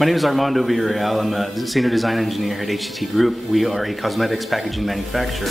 My name is Armando Villarreal. I'm a senior design engineer at HCT Group. We are a cosmetics packaging manufacturer.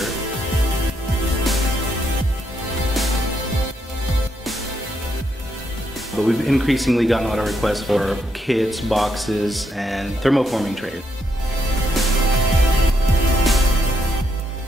But we've increasingly gotten a lot of requests for kits, boxes, and thermoforming trays.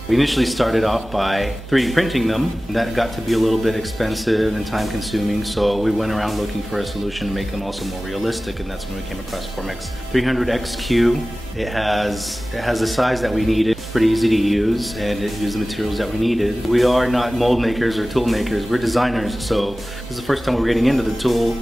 We initially started off by 3D printing them. That got to be a little bit expensive and time consuming, so we went around looking for a solution to make them also more realistic, and that's when we came across Formech 300XQ. It has, it has the size that we needed. It's pretty easy to use, and it used the materials that we needed. We are not mold makers or tool makers, we're designers, so this is the first time we're getting into the tool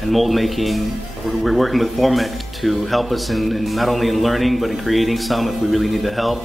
and mold making. We're, we're working with Formech to help us in, in not only in learning, but in creating some if we really need the help.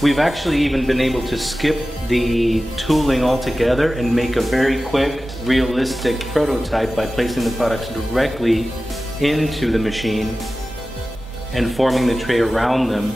We've actually even been able to skip the tooling altogether and make a very quick, realistic prototype by placing the products directly into the machine and forming the tray around them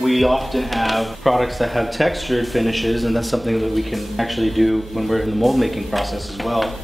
We often have products that have textured finishes and that's something that we can actually do when we're in the mold making process as well.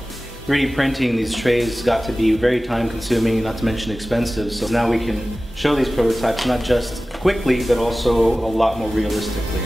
3D printing these trays got to be very time consuming, not to mention expensive, so now we can show these prototypes not just quickly, but also a lot more realistically.